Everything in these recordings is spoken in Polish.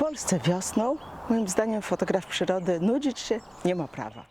Polsce wiosną, moim zdaniem fotograf przyrody nudzić się nie ma prawa.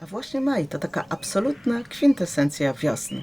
A właśnie maj to taka absolutna kwintesencja wiosny.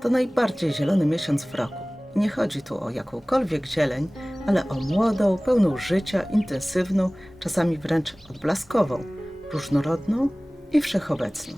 To najbardziej zielony miesiąc w roku. Nie chodzi tu o jakąkolwiek zieleń, ale o młodą, pełną życia, intensywną, czasami wręcz odblaskową, różnorodną i wszechobecną.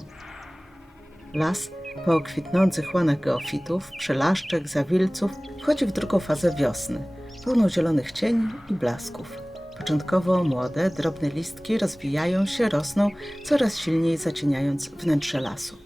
Las po kwitnących łanach geofitów, przelaszczek, zawilców wchodzi w drugą fazę wiosny, pełną zielonych cieni i blasków. Początkowo młode, drobne listki rozwijają się, rosną, coraz silniej zacieniając wnętrze lasu.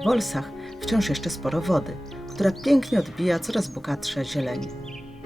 W Wolsach wciąż jeszcze sporo wody, która pięknie odbija coraz bogatsze zielenie.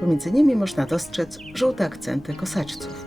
Pomiędzy nimi można dostrzec żółte akcenty kosaćców.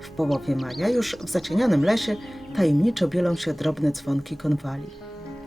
W połowie maja już w zacienionym lesie tajemniczo bielą się drobne dzwonki konwali.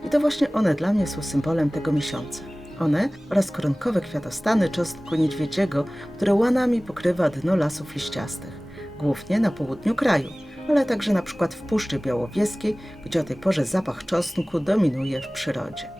I to właśnie one dla mnie są symbolem tego miesiąca. One oraz koronkowe kwiatostany czosnku niedźwiedziego, które łanami pokrywa dno lasów liściastych, głównie na południu kraju, ale także na przykład w Puszczy Białowieskiej, gdzie o tej porze zapach czosnku dominuje w przyrodzie.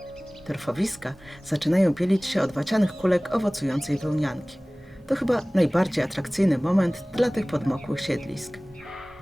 Torfowiska zaczynają bielić się od wacianych kulek owocującej wełnianki. To chyba najbardziej atrakcyjny moment dla tych podmokłych siedlisk.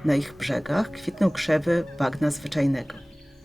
Na ich brzegach kwitną krzewy bagna zwyczajnego.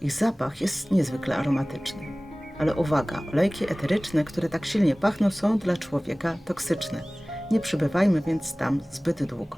Ich zapach jest niezwykle aromatyczny. Ale uwaga, olejki eteryczne, które tak silnie pachną, są dla człowieka toksyczne. Nie przybywajmy więc tam zbyt długo.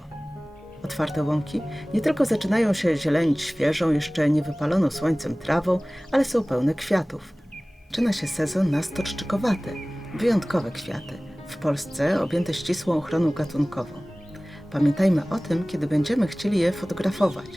Otwarte łąki nie tylko zaczynają się zielenić świeżą, jeszcze niewypaloną słońcem trawą, ale są pełne kwiatów. Zaczyna się sezon na stoczczykowate, wyjątkowe kwiaty, w Polsce objęte ścisłą ochroną gatunkową. Pamiętajmy o tym, kiedy będziemy chcieli je fotografować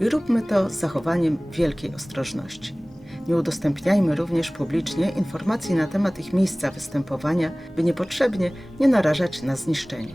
i róbmy to z zachowaniem wielkiej ostrożności. Nie udostępniajmy również publicznie informacji na temat ich miejsca występowania, by niepotrzebnie nie narażać na zniszczenie.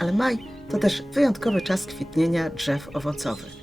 Ale maj to też wyjątkowy czas kwitnienia drzew owocowych.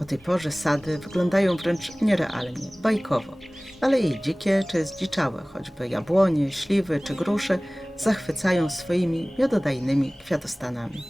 O tej porze sady wyglądają wręcz nierealnie, bajkowo, ale i dzikie czy zdziczałe, choćby jabłonie, śliwy czy grusze, zachwycają swoimi miododajnymi kwiatostanami.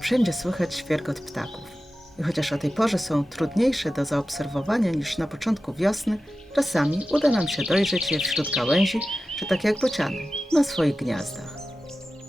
Wszędzie słychać świergot ptaków. I chociaż o tej porze są trudniejsze do zaobserwowania niż na początku wiosny, czasami uda nam się dojrzeć je wśród gałęzi, czy tak jak bociany, na swoich gniazdach.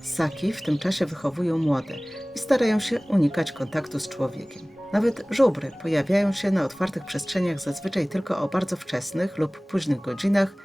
Ssaki w tym czasie wychowują młode i starają się unikać kontaktu z człowiekiem. Nawet żubry pojawiają się na otwartych przestrzeniach zazwyczaj tylko o bardzo wczesnych lub późnych godzinach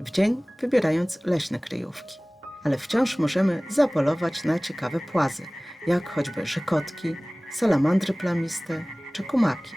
w dzień, wybierając leśne kryjówki. Ale wciąż możemy zapolować na ciekawe płazy, jak choćby żykotki, salamandry plamiste czy kumaki.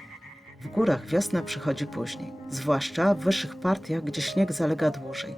W górach wiosna przychodzi później, zwłaszcza w wyższych partiach, gdzie śnieg zalega dłużej.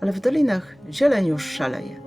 Ale w dolinach zieleń już szaleje.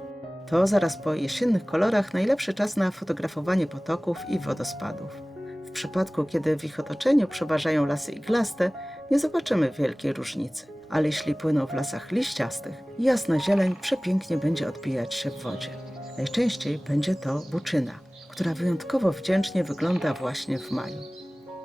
To zaraz po jesiennych kolorach najlepszy czas na fotografowanie potoków i wodospadów. W przypadku, kiedy w ich otoczeniu przeważają lasy iglaste, nie zobaczymy wielkiej różnicy. Ale jeśli płyną w lasach liściastych, jasna zieleń przepięknie będzie odbijać się w wodzie. Najczęściej będzie to buczyna, która wyjątkowo wdzięcznie wygląda właśnie w maju.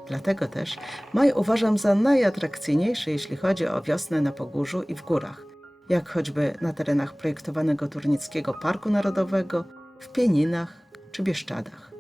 Dlatego też maj uważam za najatrakcyjniejszy, jeśli chodzi o wiosnę na Pogórzu i w górach, jak choćby na terenach projektowanego Turnickiego Parku Narodowego, w Pieninach czy Bieszczadach.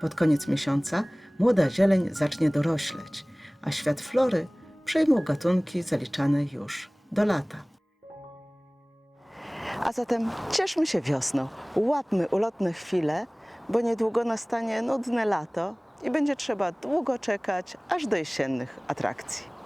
Pod koniec miesiąca młoda zieleń zacznie dorośleć, a świat flory przejmą gatunki zaliczane już do lata. A zatem cieszmy się wiosną, łapmy ulotne chwile, bo niedługo nastanie nudne lato i będzie trzeba długo czekać aż do jesiennych atrakcji.